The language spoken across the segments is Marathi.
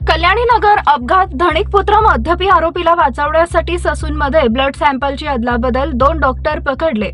कल्याणी नगर अपघात धनिक पुत्र मध्यपी आरोपीला वाचवण्यासाठी ससूनमध्ये ब्लड सॅम्पलची अदलाबदल दोन डॉक्टर पकडले.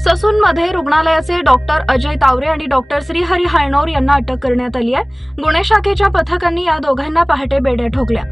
ससूनमध्ये रुग्णालयाचे डॉक्टर अजय तावरे आणि डॉक्टर श्रीहरी हायनोर यांना अटक करण्यात आली आहे. गुन्हे शाखेच्या पथकांनी या दोघांना पहाटे बेड्या ठोकल्या.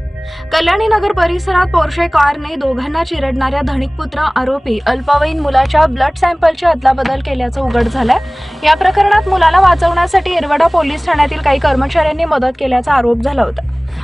कल्याणी नगर परिसरात पोर्शे कारने दोघांना चिरडणाऱ्या धनिकपुत्र आरोपी अल्पवयीन मुलाच्या ब्लड सॅम्पलची अदलाबदल केल्याचं उघड झालंय. या प्रकरणात मुलाला वाचवण्यासाठी येरवडा पोलीस ठाण्यातील काही कर्मचाऱ्यांनी मदत केल्याचा आरोप झाला होता.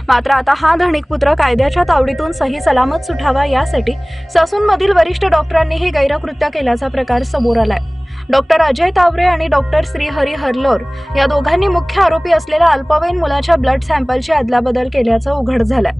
मात्र आता हा धनिकपुत्र कायद्याच्या तावडीतून सही सलामत सुटावा यासाठी ससूनमधील वरिष्ठ डॉक्टरांनीही गैरकृत्य केल्याचा प्रकार समोर आलाय. डॉक्टर अजय तावरे आणि डॉक्टर श्रीहरी हरलोर या दोघांनी मुख्य आरोपी असलेल्या अल्पवयीन मुलाच्या ब्लड सॅम्पलची अदलाबदल केल्याचं उघड झालंय.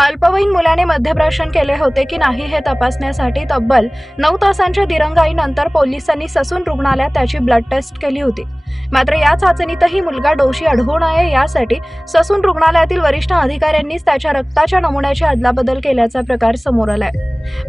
अल्पवयीन मुलाने मध्यप्राशन केले होते की नाही हे तपासण्यासाठी तब्बल नऊ तासांच्या दिरंगाईनंतर पोलिसांनी ससून रुग्णालयात त्याची ब्लड टेस्ट केली होती. मात्र या चाचणीतही मुलगा दोषी आढळू नये यासाठी ससून रुग्णालयातील वरिष्ठ अधिकाऱ्यांनीच त्याच्या रक्ताच्या नमुन्याची अदलाबदल केल्याचा प्रकार समोर आलाय.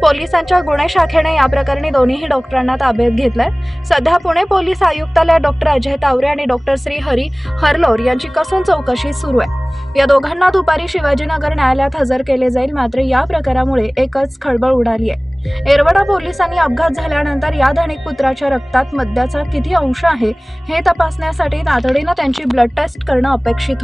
पोलिसांच्या गुन्हे शाखेने या प्रकरणी दोन्हीही डॉक्टरांना ताब्यात घेतलंय. सध्या पुणे पोलीस आयुक्तालय डॉक्टर अजय तावरे आणि डॉक्टर श्री हरी हरलोर यांची कसून चौकशी सुरू आहे. या दोघांना दुपारी शिवाजीनगर न्यायालयात हजर केले जाईल मात्र या प्रकारामुळे एकच खळबळ उडाली आहे. एरवडा पोलिसांनी अपघात झाल्यानंतर या धनिक पुत्राच्या रक्तात मद्याचा किती अंश आहे हे तपासण्यासाठी तातडीनं त्यांची ब्लड टेस्ट करणं अपेक्षित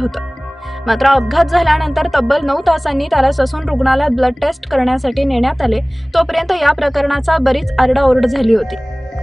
होतं. मात्र अपघात झाल्यानंतर तब्बल नऊ तासांनी त्याला ससून रुग्णालयात ब्लड टेस्ट करण्यासाठी नेण्यात आले. तोपर्यंत या प्रकरणाचा बरीच आरडाओरड झाली होती.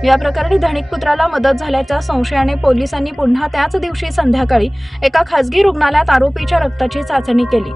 या प्रकरणी धनिकपुत्राला मदत झाल्याच्या संशयाने पोलिसांनी पुन्हा त्याच दिवशी संध्याकाळी एका खासगी रुग्णालयात आरोपीच्या रक्ताची चाचणी केली.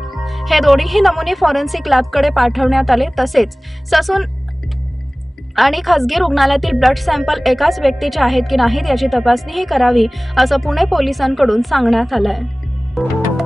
हे दोन्हीही नमुने फॉरेन्सिक लॅबकडे पाठवण्यात आले. तसेच ससून आणि खासगी रुग्णालयातील ब्लड सॅम्पल एकाच व्यक्तीचे आहेत की नाहीत याची तपासणीही करावी असं पुणे पोलिसांकडून सांगण्यात आलं आहे